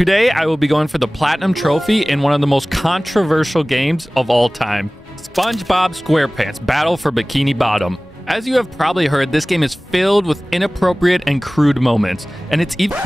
Today, I will be going for the Platinum Trophy in one of the most controversial games of all time. SpongeBob SquarePants Battle for Bikini Bottom. As you have probably heard, this game is filled with inappropriate and crude moments, and it's even...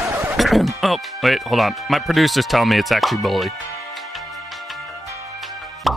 oh, wait, hold on. My producer's telling me it's actually Bully.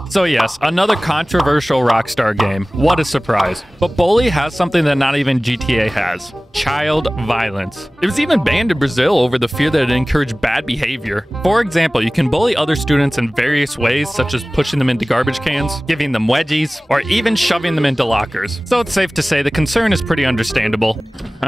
So yes, another controversial Rockstar game. What a surprise. But Bully has something that not even GTA has. Child violence. It was even banned in Brazil over the fear that it encouraged bad behavior. For example, you can bully other students in various ways, such as pushing them into garbage cans, giving them wedgies, or even shoving them into lockers. So it's safe to say the concern is pretty understandable.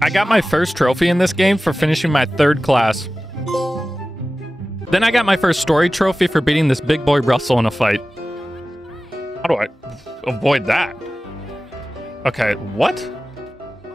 I got my first trophy in this game for finishing my third class. Then I got my first story trophy for beating this big boy Russell in a fight. How do I avoid that? Okay, what?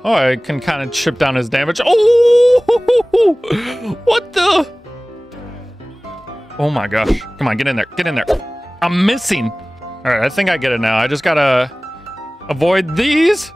Oh, I can kind of chip down his damage. Oh! What the? Oh my gosh. Come on, get in there. Get in there. I'm missing. All right, I think I get it now. I just gotta avoid these.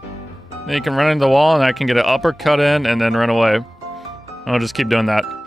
Then you can run into the wall and I can get an uppercut in and then run away. I'll just keep doing that.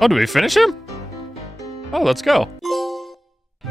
Oh, do we finish him? Oh, let's go.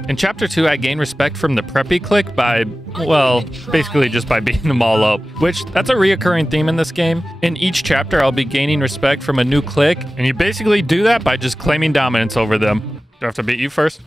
In chapter 2, I gain respect from the preppy clique by, well, basically just by beating them all up, which that's a reoccurring theme in this game. In each chapter, I'll be gaining respect from a new clique, and you basically do that by just claiming dominance over them. Do I have to beat you first?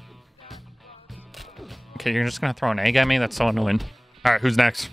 Okay, you're just gonna throw an egg at me? That's so annoying. All right, who's next?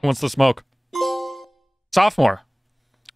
Who wants the smoke? Sophomore.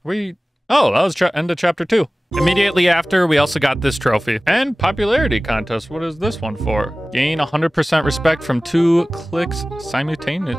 We... Oh, that was end of chapter 2. Immediately after, we also got this trophy. And popularity contest. What is this one for? Gain 100% respect from two cliques simultaneous.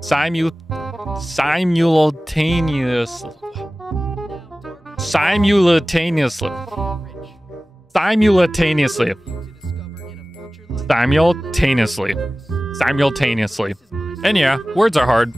Simu... Simultaneously. Simultaneously. Simultaneously. Simultaneously. Simultaneously. And yeah, words are hard.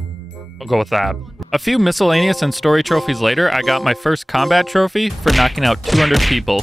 I'll go with that. A few miscellaneous and story trophies later, I got my first combat trophy for knocking out 200 people.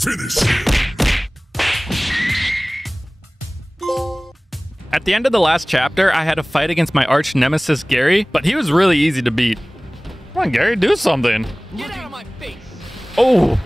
Finish At the end of the last chapter, I had a fight against my arch nemesis Gary, but he was really easy to beat. Come on, Gary, do something. Get out of my face. Oh.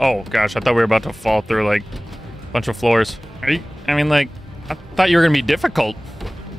Oh, gosh, I thought we were about to fall through, like, a bunch of floors. You, I mean, like, I thought you were going to be difficult.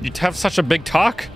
You have such a big talk.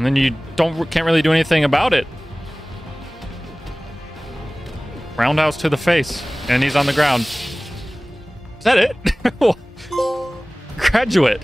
And then you don't can't really do anything about it. Roundhouse to the face. And he's on the ground. Is that it? Graduate.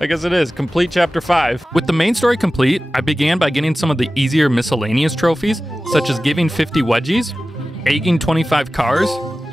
I guess it is. Complete chapter 5. With the main story complete, I began by getting some of the easier miscellaneous trophies, such as giving 50 wedgies, egging 25 cars,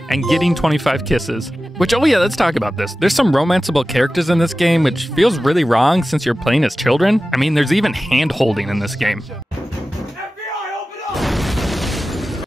and getting 25 kisses. Which, oh yeah, let's talk about this. There's some romanceable characters in this game, which feels really wrong since you're playing as children. I mean, there's even hand holding in this game.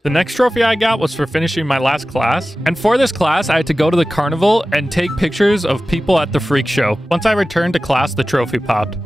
The next trophy I got was for finishing my last class. And for this class, I had to go to the carnival and take pictures of people at the freak show. Once I returned to class, the trophy popped.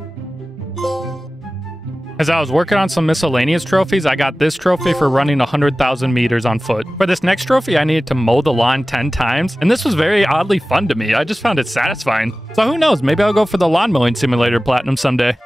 As I was working on some miscellaneous trophies, I got this trophy for running 100,000 meters on foot. For this next trophy, I needed to mow the lawn 10 times, and this was very oddly fun to me. I just found it satisfying. So who knows, maybe I'll go for the lawn mowing simulator platinum someday.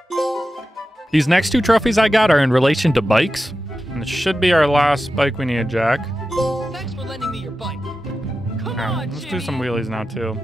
These next two trophies I got are in relation to bikes, and it should be our last bike we need, Jack. Thanks for lending me your bike. Come right, on, let's do some wheelies now too.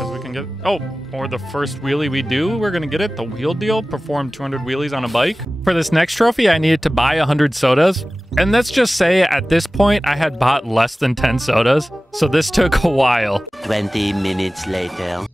Because we can get... Oh, or the first wheelie we do, we're going to get it. The wheel deal. Perform 200 wheelies on a bike. For this next trophy, I needed to buy 100 sodas. And let's just say at this point, I had bought less than 10 sodas. So this took a while. 20 minutes later.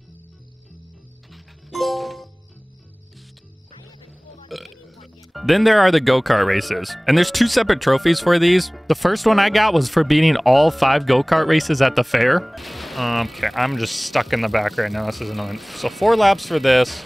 Then there are the go-kart races, and there's two separate trophies for these. The first one I got was for beating all five go-kart races at the fair. Okay, I'm just stuck in the back right now. This is annoying. So four laps for this.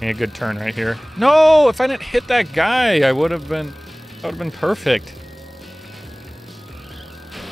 Need a good turn right here. No, if I didn't hit that guy, I would have been, that would have been perfect.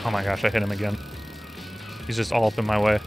Oh my gosh, I hit him again. He's just all up in my way.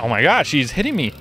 Oh my gosh, he's hitting me.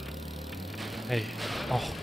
Hey, oh.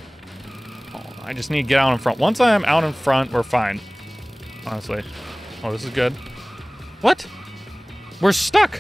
I just need to get out in front. Once I'm out in front, we're fine. Honestly. Oh, this is good. What? We're stuck.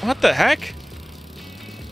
What the heck?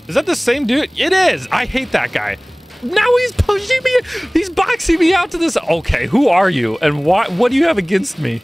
Is that the same dude? It is. I hate that guy. Now he's pushing me. He's boxing me out to this. Okay, who are you? And what, what do you have against me?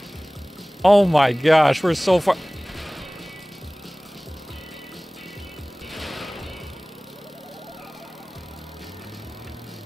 Oh my gosh, we're so far.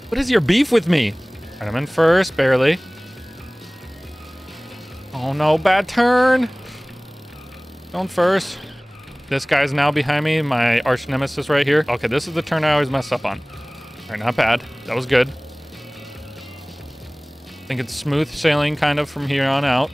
What is your beef with me? I'm in first, barely. Oh no, bad turn. Going first. This guy's now behind me, my arch nemesis right here. Okay, this is the turn I always mess up on. All right, not bad. That was good. I think it's smooth sailing kind of from here on out.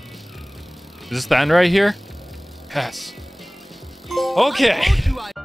Is this the end right here? Yes. Okay.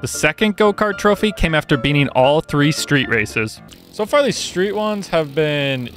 The second go-kart trophy came after beating all three street races. So far, these street ones have been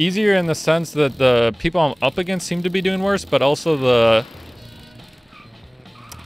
easier in the sense that the people I'm up against seem to be doing worse, but also the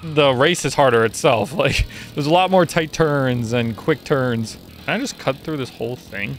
the race is harder itself. Like, there's a lot more tight turns and quick turns. Can I just cut through this whole thing?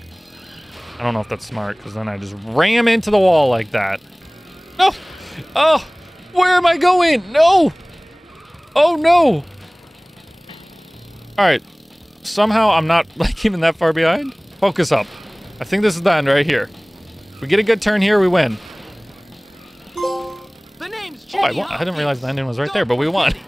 I don't know if that's smart, because then I just ram into the wall like that. No! Oh! Where am I going? No! Oh, no! Alright. Somehow I'm not, like, even that far behind. Focus up. I think this is the end right here. If we get a good turn here, we win. The name's Oh, I, won. I didn't realize the ending was right there, but we won.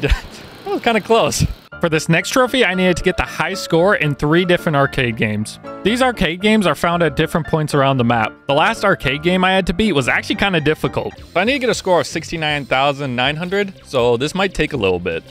that was kind of close. For this next trophy, I needed to get the high score in three different arcade games. These arcade games are found at different points around the map. The last arcade game I had to beat was actually kind of difficult. But I need to get a score of 69,900, so this might take a little bit.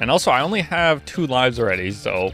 And also, I only have two lives already, so...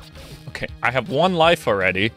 Okay, I have one life already.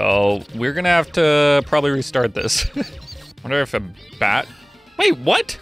So, we're gonna have to probably restart this. wonder if a bat... Wait, what?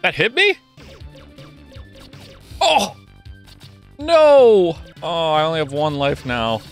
That hit me? Oh! No! Oh, I only have one life now.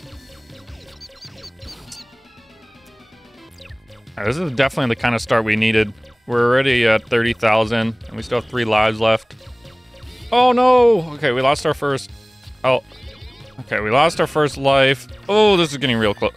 This is definitely the kind of start we needed. We're already at 30,000, and we still have three lives left. Oh no! Okay, we lost our first... Oh. Okay, we lost our first life. Oh, this is getting real close.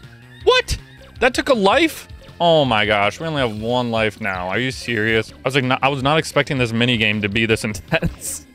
What? That took a life? Oh my gosh, we only have one life now. Are you serious? I was like, I was not expecting this mini game to be this intense.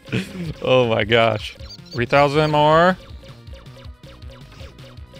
oh my gosh. 3,000 more.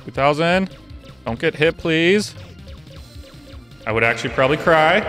2,000. Don't get hit, please. I would actually probably cry.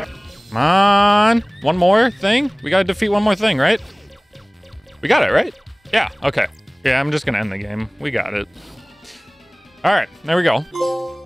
Come on. One more thing? We gotta defeat one more thing, right? We got it, right? Yeah, okay. Yeah, I'm just gonna end the game. We got it. All right, there we go.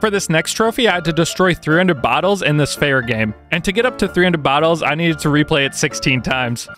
For this next trophy, I had to destroy 300 bottles in this fair game. And to get up to 300 bottles, I needed to replay it 16 times.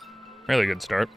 Really good start.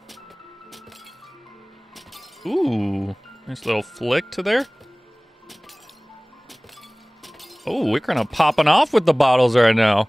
Ooh, nice little flick to there. Oh, we're kind of popping off with the bottles right now.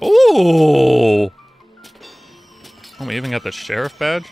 Ooh. Oh, we even got the sheriff badge.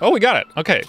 Oh, we got it. Okay.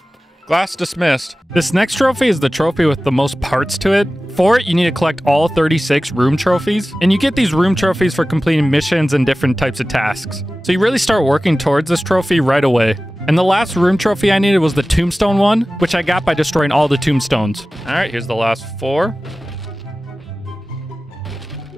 Glass dismissed. This next trophy is the trophy with the most parts to it. For it, you need to collect all 36 room trophies, and you get these room trophies for completing missions and different types of tasks. So you really start working towards this trophy right away. And the last room trophy I needed was the tombstone one, which I got by destroying all the tombstones. All right, here's the last four.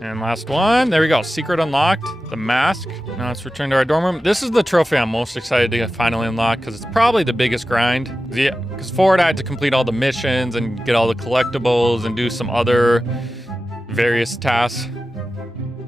And last one. There we go. Secret unlocked. The mask. Now let's return to our dorm room. This is the trophy I'm most excited to finally unlock because it's probably the biggest grind. Yeah, because for it I had to complete all the missions and get all the collectibles and do some other various tasks.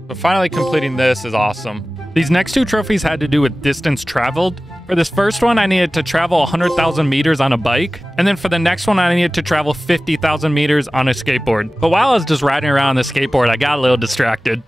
But finally completing this is awesome. These next two trophies had to do with distance traveled. For this first one, I needed to travel 100,000 meters on a bike. And then for the next one, I needed to travel 50,000 meters on a skateboard. But while I was just riding around on the skateboard, I got a little distracted.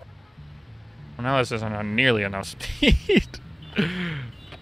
Well, now this isn't on nearly enough speed.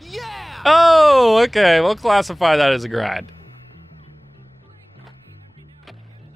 Yeah! oh, okay. We'll classify that as a grind.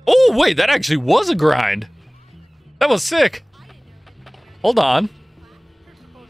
Oh, wait. That actually was a grind. That was sick. Hold on.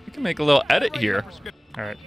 We can make a little edit here. All right.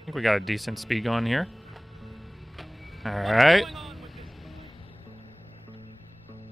I think we got a decent speed going here. All right.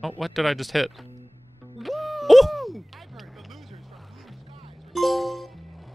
Oh, what did I just hit? Oh!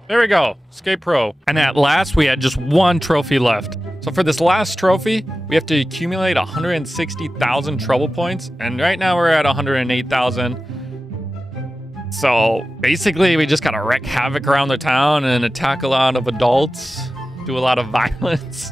There we go. Skate Pro. And at last, we had just one trophy left. So for this last trophy, we have to accumulate 160,000 trouble points. And right now we're at 108,000. So basically, we just gotta wreak havoc around the town and attack a lot of adults, do a lot of violence.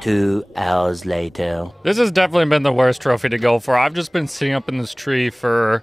Two hours later. This has definitely been the worst trophy to go for. I've just been sitting up in this tree for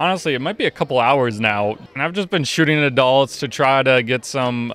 honestly, it might be a couple hours now, and I've just been shooting adults to try to get some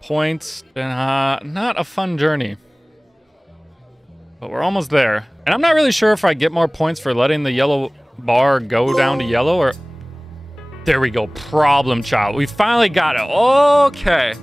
points. And uh, not a fun journey. But we're almost there. And I'm not really sure if I get more points for letting the yellow bar go down to yellow or... There we go. Problem child. We finally got it. Okay.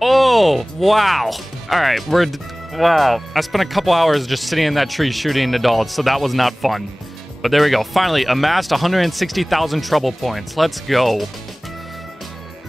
Oh, wow. All right, we're... Wow. I spent a couple hours just sitting in that tree shooting adults, so that was not fun. But there we go. Finally, amassed 160,000 trouble points. Let's go.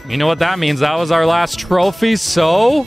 You know what that means? That was our last trophy, so...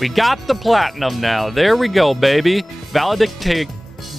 We got the platinum now. There we go, baby. Valedicta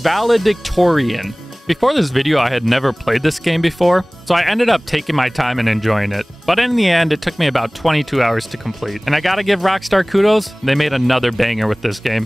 valedictorian. Before this video, I had never played this game before, so I ended up taking my time and enjoying it. But in the end, it took me about 22 hours to complete. And I gotta give Rockstar kudos, they made another banger with this game.